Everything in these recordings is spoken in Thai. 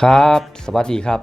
ครับ สวัสดีครับ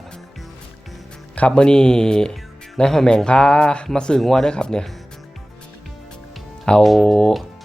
ครับเมื่อนี้นายหอยแมงพามาซื้องัวด้วยครับเนี่ย เอา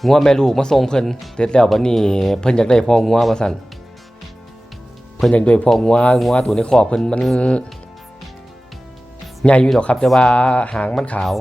งัวแม่ลูกมาส่งเพิ่นเสร็จแล้ววันนี้เพิ่นอยากได้พ่องัวว่าสั่นเพิ่นอยากได้พ่องัวงัวตัวในคอกเพิ่นมันใหญ่อยู่ดอกครับ แต่ว่าหางมันขาว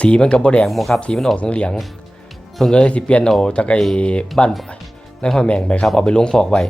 สีมันก็บ่แดงมองครับ สีมันออกเหลืองเพิ่นก็เลยสิเปลี่ยนเอาจากไอ้บ้านนายหอยแมงไปครับเอาไปลงคอกไว้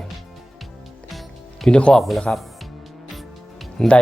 อยู่ในครอบหมดแล้วครับ ได้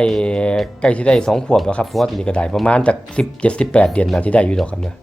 ใกล้ที่ได้สองขวบแล้วครับเพราะว่าตัวนี้ก็ได้ประมาณจากสิบเจ็ดสิบแปดเดือนนะที่ได้อยู่ดอกครับเนี่ย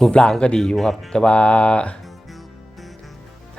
รูปร่างก็ดีอยู่ครับ แต่ว่า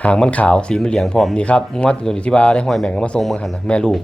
หางมันขาวสีมันเหลืองพร้อมนี่ครับงวดตัวนี้ที่ว่าได้ห้อยแมงมาส่งเมืองหันนะแม่ลูก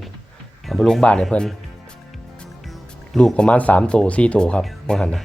เอาไปลงบ้านเนี่ยเพิ่นลูกประมาณสามตัวสี่ตัวครับเมืองหันนะ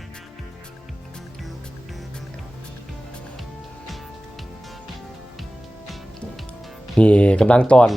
นี่กำลังตอน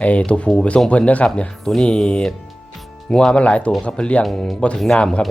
ไอตัวผูไปส่งเพิ่นเด้อครับเนี่ยตัวนี้งัวมันหลายตัวครับเพิ่นเลี้ยงบ่ถึงน้ำครับ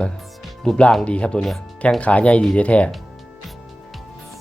รูปร่างดีครับตัวเนี้ยแข้งขาใหญ่ดีแท้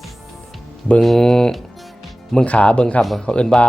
ๆเบิงเบิงขาเบิงครับเขาเอิ้นว่า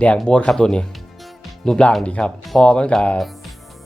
แดงโบดครับตัวนี้ รูปร่างดีครับพอมันก็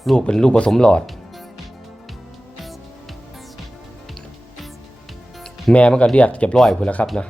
ลูกเป็นลูกผสมหลอด แม่มันก็เรียกเรียบร้อยพุ่นแล้วครับนะ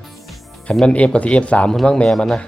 คันแม่น F กับสิ F3 เพิ่นว่างแม่มันนะ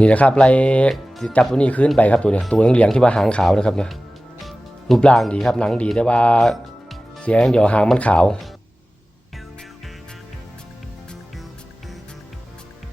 นี่นะครับไล่จับตัวนี้ขึ้นไปครับตัวเนี้ยตัวเหลืองๆที่ว่าหางขาวนะครับเนี่ยรูปร่างดีครับหนังดีแต่ว่าเสียงเดียวหางมันขาว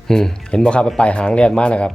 อืมเห็นบ่ครับปลายหางแลนมากนะครับ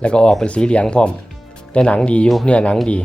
แล้วก็ออกเป็นสีเหลืองพร้อม แต่หนังดีอยู่เนี่ยหนังดี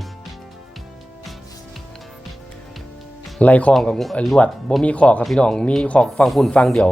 ไล่คองกับลวดบ่มีขอกครับพี่น้อง มีขอกฟังพุ่นฟังเดียว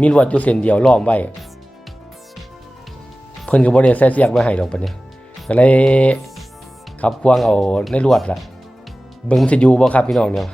มีลวดอยู่เส้นเดียวล้อมไว้ เพิ่นก็บ่ได้ใส่เสียกไว้ให้ดอกปานนี้ก็เลยขับควงเอาในลวดล่ะเบิ่งมันสิอยู่บ่ครับพี่น้องเนี่ย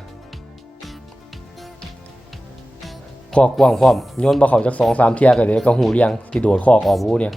คอกกว้างพร้อมโยนบ่เข้าจัก2 3เที่ยก็เดี๋ยวก็หูเรียงที่โดดคอกออกวูเนี่ย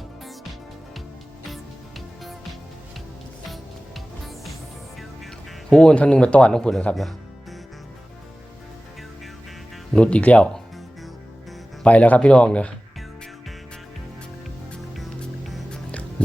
พูนทั้งนึงมาต้อนทั้งพุ่นนะครับนะหลุดอีกแล้ว ไปแล้วครับพี่น้องเนี่ย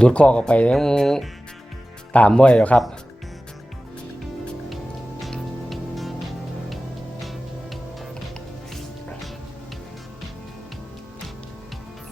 รุดคอกออกไปยังตามบ่อยแล้วครับ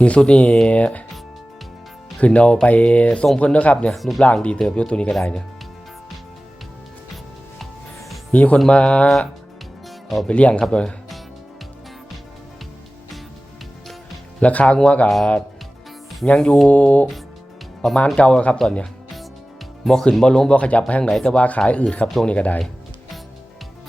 นี่สุดนี่ขึ้นเอาไปส่งเพิ่นนะครับเนี่ยรูปร่างดีเติบยู่ตัวนี้ก็ได้เนี่ยมีคนมาเอาไปเลี้ยงครับเลยราคางัวกับยังอยู่ ประมาณเก่าแล้วครับตอนเนี้ยบ่ขึ้นบ่ลงบ่ขยับไปทางไหนแต่ว่าขายอืดครับช่วงนี้ก็ได้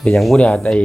เป็นอย่างงูเนี่ยไอ้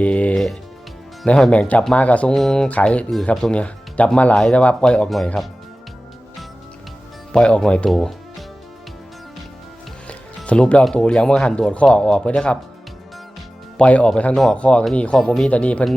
ในหอยแมงจับมาก็ส่งขายอืดครับตรงเนี้ยจับมาหลายแต่ว่าปล่อยออกหน่อยครับ ปล่อยออกหน่อยตัวสรุปแล้วตัวเลี้ยงมันหันโดดข้อออกไปนะครับ ปล่อยออกไปทางนอกข้อก็นี่ข้อบ่มีแต่นี่เพิ่น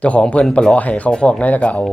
เจ้าของเพิ่นปลาะให้เข้าคอกในแล้วก็เอา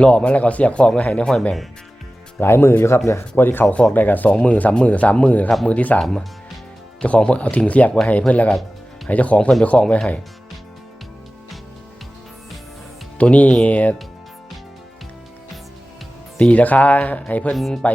หล่อมันแล้วก็เสียบคอกไว้ให้ในหอยแมง หลายมืออยู่ครับเนี่ยว่าที่เขาคอกได้กับสองมือสามมือสามมือครับมือที่สามเจ้าของเพิ่อนเอาทิ้งเสียกไว้ให้เพื่อนแล้วก็ให้เจ้าของเพื่อนไปคล้องไว้ให้ตัวนี้ตีราคาให้เพื่อนไป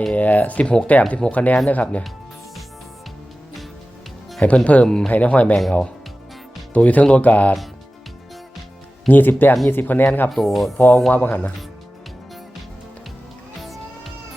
สิบหกแต้มสิบหกคะแนนนะครับเนี่ยให้เพื่อนเพิ่มให้ในห้อยแมงเอา ตัวอยู่เทิงรถกับยี่สิบแต้มยี่สิบคะแนนครับ ตัวพอว่าบางหันนะ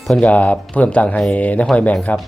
เพิ่นก็เพิ่มตังค์ให้ในห้อยแมงครับ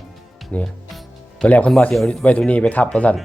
เนี่ยตัวแรกเพิ่นว่าสิเอาไว้ตัวนี้ไปทับว่าซั่น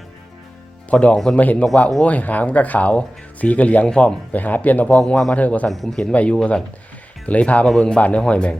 พอดองเพิ่นมาเห็นบอกว่าโอ้ยหางมันก็ขาว สีก็เหลืองพร้อมไปหาเปลี่ยนเอาพ่องัวมาเถอะว่าซั่นผมเห็นไว้อยู่ว่าซั่นก็เลยพามาเบิ่งบ้านในห้อยแมง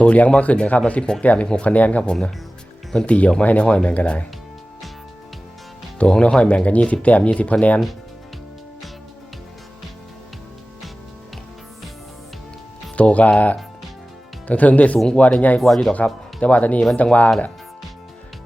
ตัวเลี้ยงมาขึ้นนะครับมา16แต้ม16คะแนนครับผมนะเพิ่นตีออกมาให้ในห้อยแมงก็ได้ ตัวของในห้อยแมงก็20แต้ม20คะแนน โตกาทั้งเทิงได้สูงกว่าได้ใหญ่กว่าอยู่ดอกครับ แต่ว่าตอนนี้มันจังว่าแหละ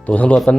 ตัวทั้งรถมัน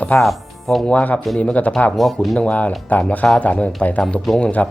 ตะภาพพองัวครับ ตัวนี้มันก็ตะภาพงัวขุนจังว่าแหละตามราคาตามกันไปตามตกลงกันครับ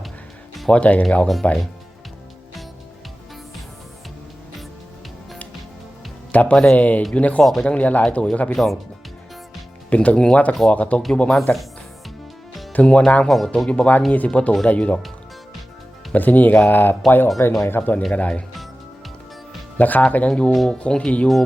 พอใจกันเอากันไป จับมาได้อยู่ในคอกก็ยังเหลียหลายตัวอยู่ครับพี่น้องเป็นตะงัวตะกอกระตกอยู่ประมาณจากถึงงัวนางพร้อมกับตกอยู่ประมาณ20กว่าตัวได้อยู่ดอกมันที่นี่ก็ปล่อยออกได้หน่อยครับตัวนี้ก็ได้ ราคาก็ยังอยู่คงที่อยู่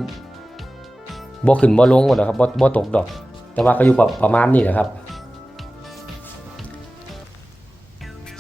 บ่ขึ้นบ่ลงหมดนะครับบ่บ่ตกดอก แต่ว่าก็อยู่ประประมาณนี้แหละครับ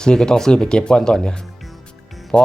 ซื้อก็ต้องซื้อไปเก็บก่อนตอนเนี้ยเพราะ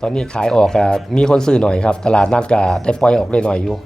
ตอนนี้ขายออกอะมีคนซื้อหน่อยครับ ตลาดนัดก็ได้ปล่อยออกได้หน่อยอยู่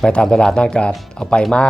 ไปตามตลาดนัดก็เอาไปมา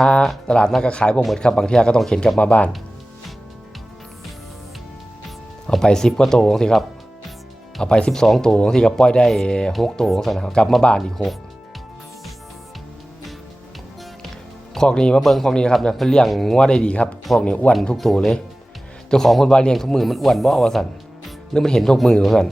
ตลาดนัดก็ขายบ่หมดครับบางเที่ยก็ต้องเข็นกลับมาบ้าน เอาไปสิบกว่าตัวสิครับ เอาไปสิบสองตัวที่ก็ปล่อยได้หกตัวสินะครับกลับมาบ้านอีกหกคอกนี้มาเบิ้งคอกนี้ครับเนี่ยเพิ่นเลี้ยงงัวได้ดีครับคอกนี้อ้วนทุกตัวเลย เจ้าของคนว่าเลี้ยงทุกมือมันอ้วนบ่เอาวสันหรือมันเห็นทุกมือวสัน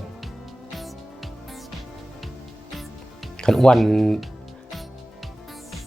คันอ้วน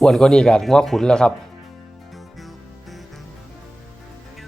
อ้วนก็นี่ก็งัวขุนแล้วครับ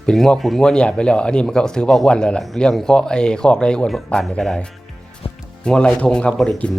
เป็นงัวขุนงัวเนี่ยไปแล้ว อันนี้มันก็ถือว่าอ้วนแล้วล่ะเรื่องข้อไอ้คอกได้อ้วนป่านนี่ก็ได้ งัวไรทงครับบ่ได้กิน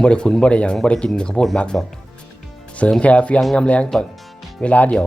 บ่ได้ขุนบ่ได้หยังบ่ได้กินข้าวโพดมักดอก เสริมแค่เฟียงยำแรงตอนเวลาเดียว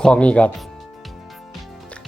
คอกนี้ก็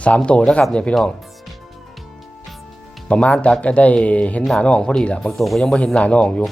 สามตัวนะครับเนี่ยพี่น้อง ประมาณจักก็ได้เห็นหน้าน้องพอดีแหละบางตัวก็ยังไม่เห็นหน้าน้องอยู่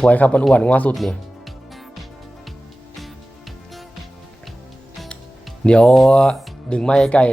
สวยๆครับมันอ้วนงว่าสุดนี่ เดี๋ยวดึงไม้ใกล้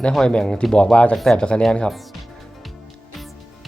ในห้อยแมงที่บอกว่าจากแต้มจากคะแนนครับ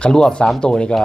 คันรวบสามตัวนี่ก็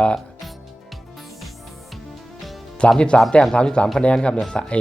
สามสิบสามแต้มสามสิบสามคะแนนครับเนี่ยสเอ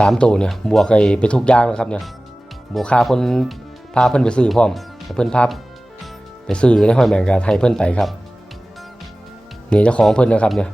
สามตัวเนี่ยบวกไอ้ไปทุกอย่างแล้วครับเนี่ยบวกค่าเพิ่นพาเพิ่อนไปซื้อพร้อมเพิ่อนพาไปซื้อในห้อยแมงกันให้เพิ่อนไปครับนี่เจ้าของเพิ่อนนะครับเนี่ย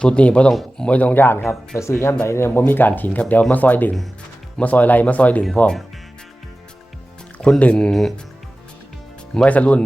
สุดนี้ไม่ต้องไม่ต้องย่านครับไปซื้อย่านไหนเนี่ยบ่มีการถิ่นครับเดี๋ยวมาซอยดึง มาซอยไรมาซอยดึงพร้อม คนดึงไว้สรุ่น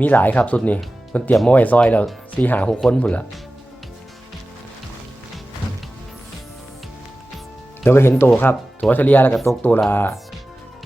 มีหลายครับสุดนี้เพิ่นเตรียมมาไว้ซอยแล้วสี่หาหกคนพุ่นละเดี๋ยวก็เห็นโตครับตัวเฉลี่ยแล้วก็ตกตัวละ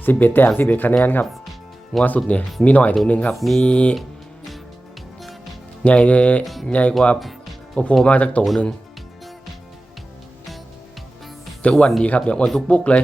สิบเอ็ดแต้มสิบเอ็ดคะแนนครับงัวสุดเนี่ยมีหน่อยตัวหนึ่งครับ มีใหญ่ใหญ่กว่าโอโพมาจากโตหนึ่ง จะอ้วนดีครับเนี่ยอ้วนทุกปุ๊กเลย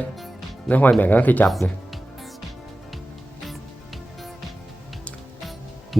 ในห้อยแมงกังที่จับเนี่ย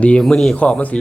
ดีมื้อนี้คอกมันสี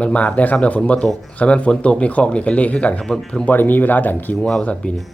มันมาดได้ครับแต่ฝนบ่ตกคันมันฝนตกนี่คอกนี่ก็เละคือกันครับเพิ่นเพิ่นบ่ได้มีเวลาดันคิวว่าว่าซั่นปีนี้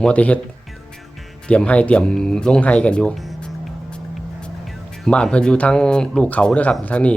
มัวแต่เฮ็ดเตรียมให้เตรียมลงให้กันอยู่บ้านเพิ่นอยู่ทั้งลูกเขาเด้อครับทั้งนี้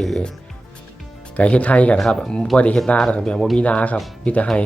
ก็เฮ็ดให้กันครับบ่ได้เฮ็ดนาหรอกครับบ่มีนาครับมีแต่ให้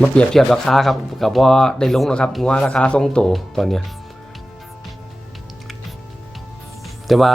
มาเปรียบเทียบราคาครับกับว่าได้ลงแล้วครับงัวราคาทรงโตตอนเนี้ยแต่ว่า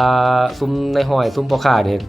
ซุ้มในห้อยซุ้มพ่อค้าเนี่ย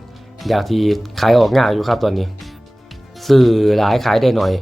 อยากที่ขายออกง่ายอยู่ครับตอนนี้ซื้อหลายขายได้หน่อย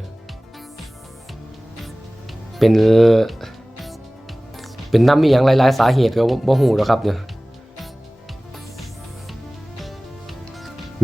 เป็น เป็นน้ำมีอย่างหลายๆ สาเหตุก็บ่บ่ฮู้หรอกครับเนี่ย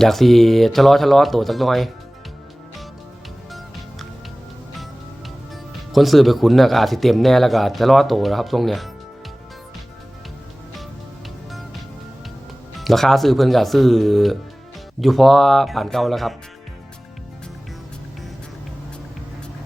อยากสิชะลอชะลอตัวจักหน่อย คนซื้อไปขุนน่ะก็อาจสิเต็มแน่แล้วก็ชะลอตัวนะครับช่วงเนี้ยราคาซื้อเพิ่นก็ซื้ออยู่พอป่านเก่าแล้วครับ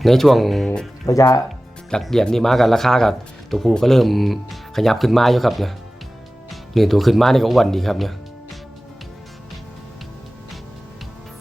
ในช่วงระยะจากเดือนนี้มากันราคากับตัวผู้ก็เริ่มขยับขึ้นมาอยู่ครับเนี่ยนี่ตัวขึ้นมานี่ก็อ้วนดีครับเนี่ย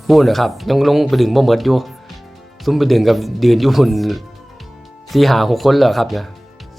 พูดนะครับยังลงไปดึงบ่หมดอยู่ซุ้มไปดึงกับเดือนอยู่หุ่น สี่หาหกคนแล้วครับเนี่ย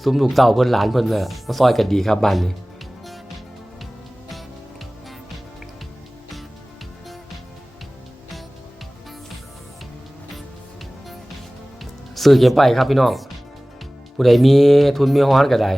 ซุ้มลูกเต่าเพิ่นหลานเพิ่นเลยมาซอยกันดีครับบ้านนี้ซื้อเก็บไปครับพี่น้อง ผู้ใดมีทุนมีฮ้อนก็ได้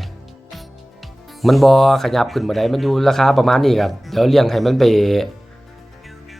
มันบอขยับขึ้นมาได้มันอยู่ราคาประมาณนี้ครับเดี๋ยวเลี้ยงให้มันไป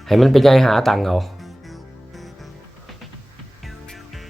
ให้มันไปใหญ่หาตังค์เอา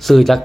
ซื้อจาก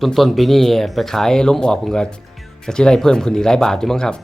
ต้นต้นๆปีนี้ไปขายล้มออกผมก็ก็ที่ได้เพิ่มขึ้นอีกหลายบาทอยู่มั้งครับ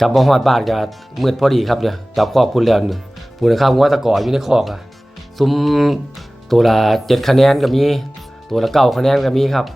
กลับมาฮอดบ้านก็มืดพอดีครับเนี่ยจับครอบคุณแล้วเนี่ยปูนะครับว่าตะกออยู่ในคอกอะซุ้มตัวละเจ็ดคะแนนก็มี ตัวละเก้าคะแนนก็มีครับ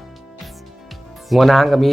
งัวนางก็มี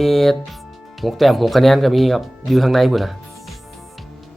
หกแต้มหกคะแนนก็มีครับอยู่ข้างในพุ่นนะ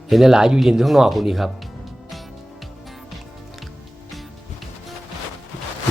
เห็นได้หลายอยู่ยินอยู่ข้างนอกคุณอีกครับ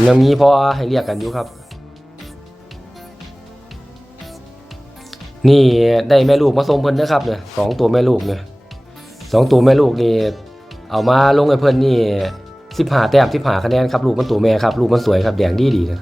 ยังมีพอให้เรียกกันอยู่ครับ นี่ได้แม่ลูกมาส่งเพิ่นนะครับเนี่ยสองตัวแม่ลูกเนี่ยสองตัวแม่ลูกนี่เอามาลงให้เพิ่นนี่สิบหาแต้มสิบหาคะแนนครับลูกมันตัวแม่ครับลูกมันสวยครับแดงดีดีนะ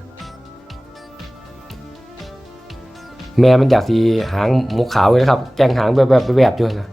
แม่มันอยากสีหางมุกขาวเลยนะครับ แกงหางแบบแบบแบบอยู่นะ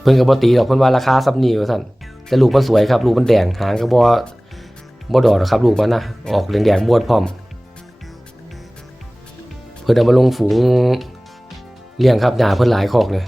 เพิ่นก็บ่ตีดอกเพิ่นว่าราคาซับนี้ว่าซั่นแต่ลูกมันสวยครับ ลูกมันแดงหางก็บ่ บดอกครับลูกมันนะออกแดงๆบวดพร้อม เพิ่นเอามาลงฝูงเลี้ยงครับหญ้าเพิ่นหลายคอกเลย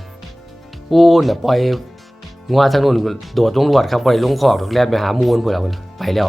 อู้น่ะปล่อยงัวทางนู้นโดดลงรวดครับปล่อยลงคอกดอกแล่นไปหามูลเพุ่นแล้วพุ่นไปแล้ว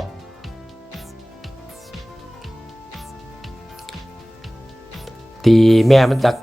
ตีแม่มันจัก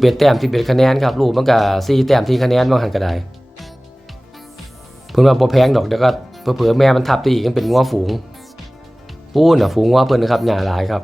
11แต้ม11คะแนนครับลูกมันก็4แต้ม4คะแนนบางหันก็ได้ พิ่นว่าบ่แพงดอกเดี๋ยวก็เผลอๆแม่มันทับตีอีกมันเป็นงัวฝูงปูนอะฝูงว่าเพิ่นนะครับหญ้าหลายครับ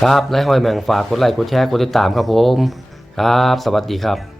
ครับนายห้อยแมงฝากกดไลค์กดแชร์กดติดตามครับผม ครับ สวัสดีครับ